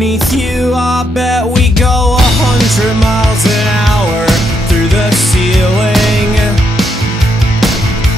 meets you, I bet we go a hundred miles an hour through the ceiling.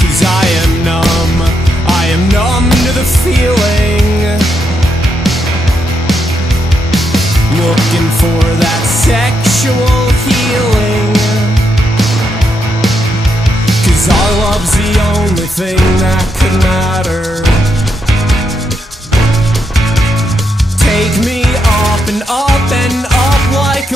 Cause I am numb, I am numb to the feeling. Looking for that sexual healing. Cause our love's the only thing that could matter.